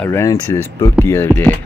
I ran into this book the other day.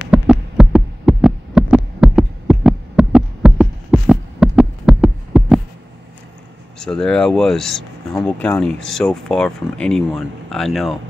So there I was, in Humboldt County, so far from anyone I know.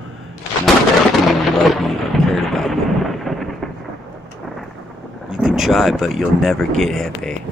Not that anyone loved me or cared about me. You can try, but you'll never get Hefe.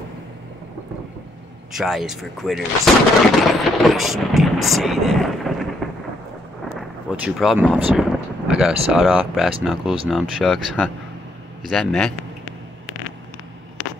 Try is for quitters. Wish you didn't say that. What's your problem, officer? I got a sawed off, brass knuckles, nunchucks. Huh. Is that meth?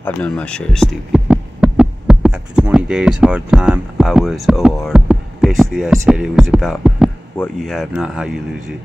I've done my share of stupid. After 20 days, hard time, I was OR. Basically, I said it was about what you have, not how you lose it.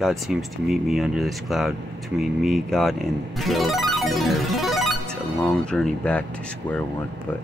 God seems to meet me under this cloud between me, God, and the trail. It's a long journey back to square one, but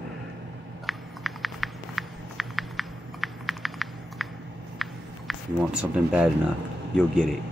if you want something bad enough, you'll get it.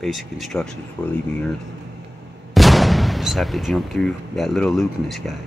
Basic instructions for leaving Earth. Just have to jump through that little loop in the sky.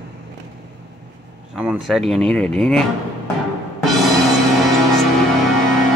Someone said you needed it. didn't it?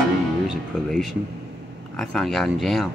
Three years of probation. I found out in jail.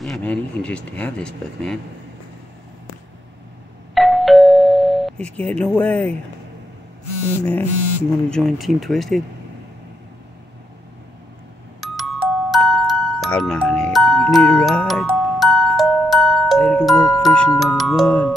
Yeah, man, you can just have this book, man. He's getting away. Hey, man, you want to join Team Twisted? Cloud nine, eh? You need a ride? Headed to work fishing number one.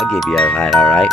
I'll give you a ride, alright?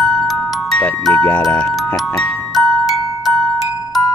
But you gotta.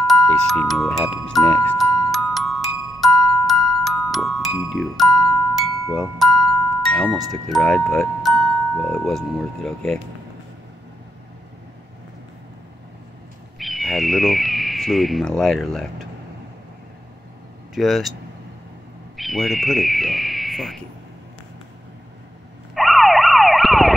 In case you know what happens next. What would you do? Well, I almost took the ride, but, well, it wasn't worth it, okay? I had a little fluid in my lighter left. Just where to put it, bro. Fuck it.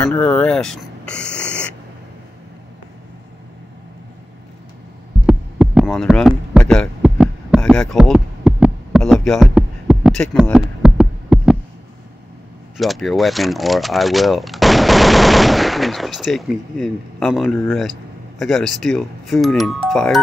Under arrest. I'm on the run. I got I got cold. I love God. Take my letter. Drop your weapon or I will. Please just take me in. I'm under arrest. I gotta steal food and fire.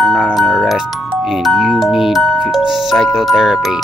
You're not under arrest and you need psychotherapy.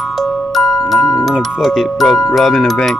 911, fuck it, bro. Robbing a bank.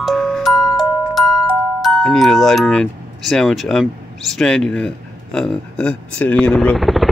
I need a lighter and sandwich. I'm stranded, uh, uh, uh, sitting in the road.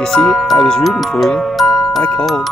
You see, I was rooting for you. I called.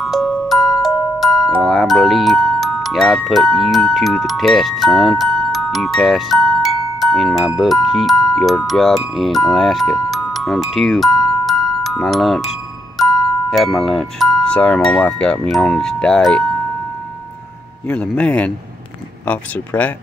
Well, I believe God put you to the test, son. You passed in my book. Keep your job in Alaska. Number two, my lunch. Have my lunch. Sorry, my wife got me on this diet. You're the man, Officer Pratt.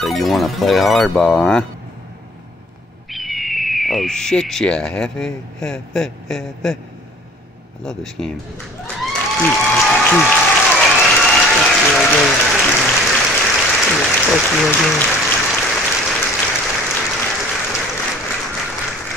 So you want to play hardball, huh? Oh shit, yeah, Hefe, Hefe, Hefe. I love this game.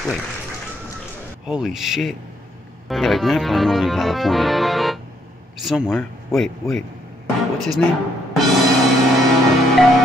Wait. Holy shit. I got a grandpa in Northern California. Somewhere. Wait, wait. What's his name?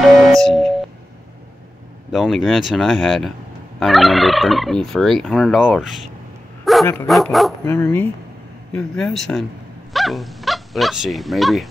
Let's see. The only grandson I had, I remember burnt me for eight hundred dollars. Grandpa, grandpa, remember me? Your grandson. Well, let's see, maybe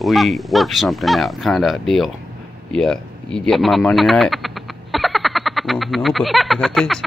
we work something out, kinda deal. Yeah, you get my money right? Well, no, but I got this.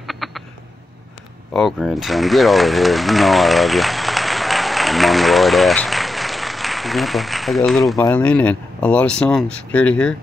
Oh, grandson, get over here. You know I love you. I'm Mongoloid ass. Grandpa, I got a little violin and a lot of songs. Care to hear?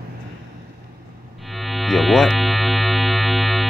Yeah, what?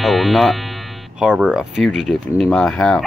I will not harbor a fugitive in my house.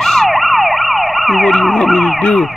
Well, what do you want me to do?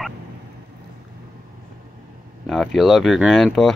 Now, if you love your grandpa,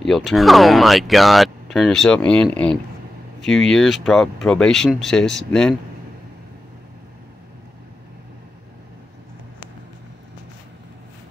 you'll turn Oh around, my god. turn yourself in, and a few years prob- probation says then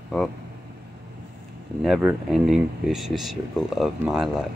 Well, the never-ending vicious circle of my life.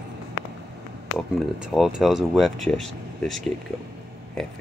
Welcome to the Tall Tales of Wefjesh, the scapegoat. Hefe.